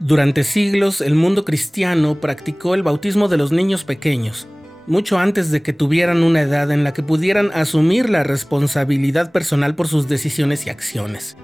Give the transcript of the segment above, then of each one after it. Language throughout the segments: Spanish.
Durante siglos el mundo cristiano practicó el bautismo de los niños pequeños, mucho antes de que tuvieran una edad en la que pudieran asumir la responsabilidad personal por sus decisiones y acciones.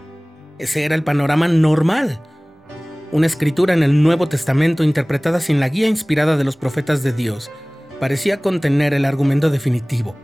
Ese era el panorama normal. Una escritura en el Nuevo Testamento interpretada sin la guía inspirada de los profetas de Dios parecía contener el argumento definitivo.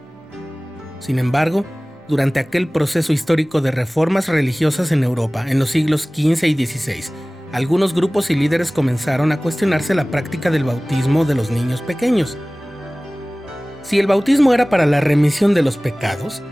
Sin embargo, durante aquel proceso histórico de reformas religiosas en Europa en los siglos XV y XVI, algunos grupos y líderes comenzaron a cuestionarse la práctica del bautismo de los niños pequeños. Si el bautismo era para la remisión de los pecados,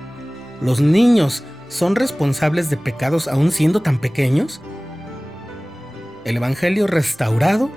¿los niños son responsables de pecados aún siendo tan pequeños? El Evangelio restaurado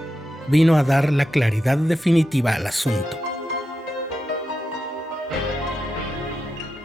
vino a dar la claridad definitiva al asunto.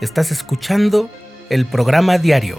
Estás escuchando el programa diario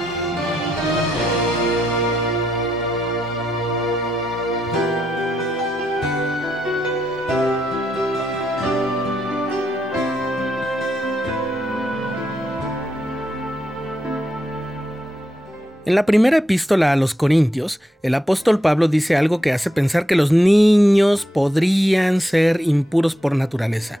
En la primera epístola a los Corintios, el apóstol Pablo dice algo que hace pensar que los niños podrían ser impuros por naturaleza.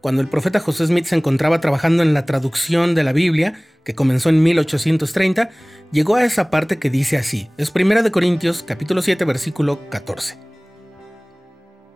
Cuando el profeta José Smith se encontraba trabajando en la traducción de la Biblia, que comenzó en 1830, llegó a esa parte que dice así. Es primera de Corintios, capítulo 7, versículo 14.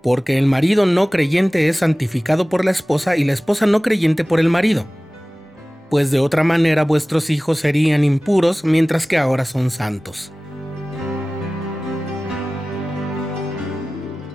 Porque el marido no creyente es santificado por la esposa y la esposa no creyente por el marido pues de otra manera vuestros hijos serían impuros mientras que ahora son santos.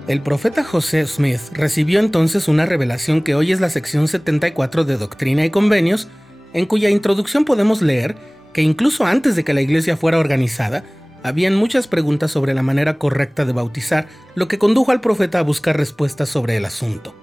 El profeta José Smith recibió entonces una revelación que hoy es la sección 74 de Doctrina y Convenios, en cuya introducción podemos leer que incluso antes de que la iglesia fuera organizada, habían muchas preguntas sobre la manera correcta de bautizar, lo que condujo al profeta a buscar respuestas sobre el asunto.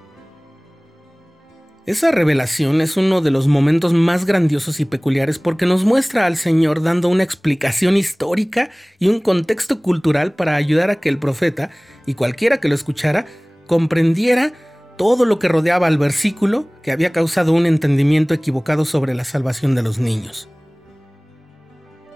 Esa revelación es uno de los momentos más grandiosos y peculiares porque nos muestra al Señor dando una explicación histórica y un contexto cultural para ayudar a que el profeta y cualquiera que lo escuchara comprendiera todo lo que rodeaba al versículo que había causado un entendimiento equivocado sobre la salvación de los niños.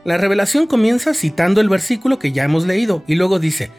La revelación comienza citando el versículo que ya hemos leído y luego dice,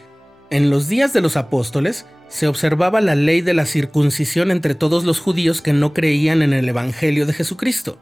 en los días de los apóstoles, se observaba la ley de la circuncisión entre todos los judíos que no creían en el Evangelio de Jesucristo.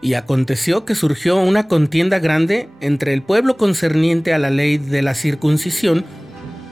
Y aconteció que surgió una contienda grande entre el pueblo concerniente a la ley de la circuncisión,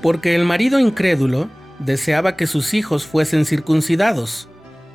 porque el marido incrédulo deseaba que sus hijos fuesen circuncidados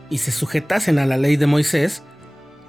y se sujetasen a la ley de Moisés,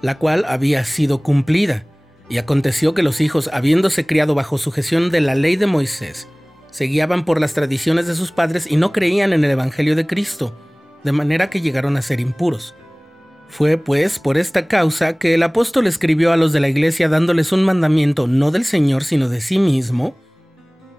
la cual había sido cumplida. Y aconteció que los hijos, habiéndose criado bajo sujeción de la ley de Moisés, se guiaban por las tradiciones de sus padres y no creían en el Evangelio de Cristo, de manera que llegaron a ser impuros. Fue pues por esta causa que el apóstol escribió a los de la iglesia dándoles un mandamiento no del Señor sino de sí mismo,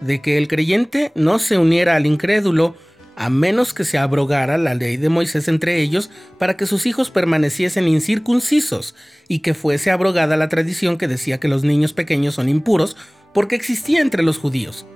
de que el creyente no se uniera al incrédulo a menos que se abrogara la ley de Moisés entre ellos para que sus hijos permaneciesen incircuncisos y que fuese abrogada la tradición que decía que los niños pequeños son impuros porque existía entre los judíos.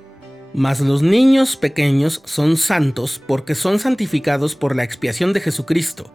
Mas los niños pequeños son santos porque son santificados por la expiación de Jesucristo,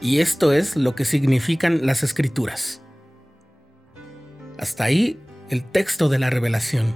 y esto es lo que significan las escrituras. Hasta ahí el texto de la revelación.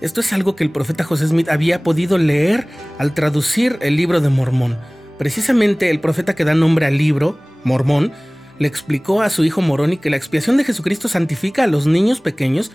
Esto es algo que el profeta José Smith había podido leer al traducir el libro de Mormón. Precisamente el profeta que da nombre al libro, Mormón, le explicó a su hijo Moroni que la expiación de Jesucristo santifica a los niños pequeños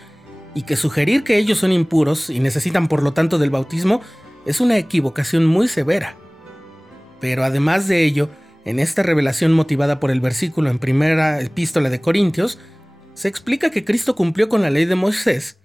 y que sugerir que ellos son impuros y necesitan por lo tanto del bautismo es una equivocación muy severa. Pero además de ello, en esta revelación motivada por el versículo en primera epístola de Corintios, se explica que Cristo cumplió con la ley de Moisés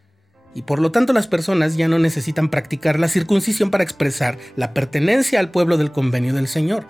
y por lo tanto las personas ya no necesitan practicar la circuncisión para expresar la pertenencia al pueblo del convenio del Señor.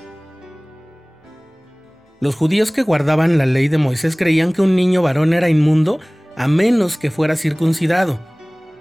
Los judíos que guardaban la ley de Moisés creían que un niño varón era inmundo a menos que fuera circuncidado,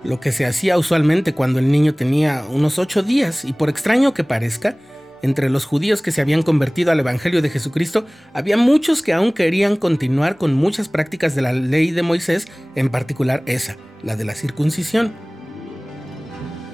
lo que se hacía usualmente cuando el niño tenía unos ocho días, y por extraño que parezca, entre los judíos que se habían convertido al Evangelio de Jesucristo, había muchos que aún querían continuar con muchas prácticas de la ley de Moisés, en particular esa, la de la circuncisión.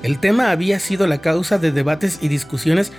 El tema había sido la causa de debates y discusiones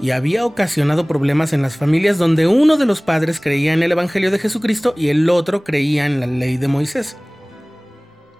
y había ocasionado problemas en las familias donde uno de los padres creía en el Evangelio de Jesucristo y el otro creía en la ley de Moisés.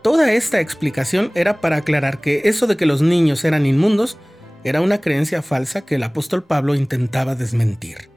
Toda esta explicación era para aclarar que eso de que los niños eran inmundos era una creencia falsa que el apóstol Pablo intentaba desmentir.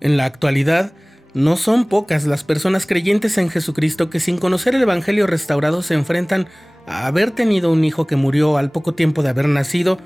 En la actualidad, no son pocas las personas creyentes en Jesucristo que sin conocer el Evangelio restaurado se enfrentan a haber tenido un hijo que murió al poco tiempo de haber nacido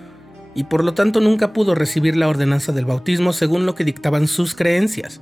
y por lo tanto nunca pudo recibir la ordenanza del bautismo según lo que dictaban sus creencias.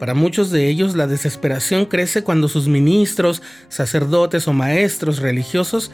Para muchos de ellos la desesperación crece cuando sus ministros, sacerdotes o maestros religiosos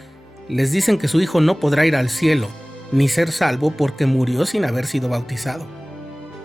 les dicen que su hijo no podrá ir al cielo ni ser salvo porque murió sin haber sido bautizado.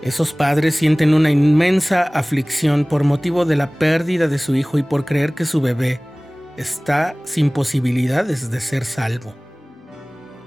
Esos padres sienten una inmensa aflicción por motivo de la pérdida de su hijo y por creer que su bebé está sin posibilidades de ser salvo.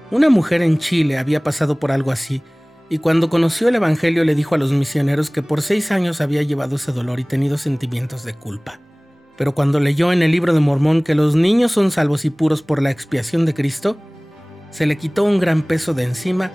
Una mujer en Chile había pasado por algo así, y cuando conoció el Evangelio le dijo a los misioneros que por seis años había llevado ese dolor y tenido sentimientos de culpa. Pero cuando leyó en el libro de Mormón que los niños son salvos y puros por la expiación de Cristo, se le quitó un gran peso de encima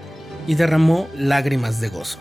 y derramó lágrimas de gozo.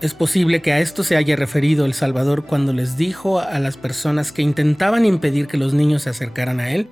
Es posible que a esto se haya referido el Salvador cuando les dijo a las personas que intentaban impedir que los niños se acercaran a Él,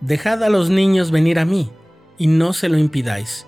Dejad a los niños venir a mí, y no se lo impidáis,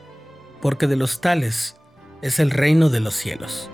porque de los tales es el reino de los cielos.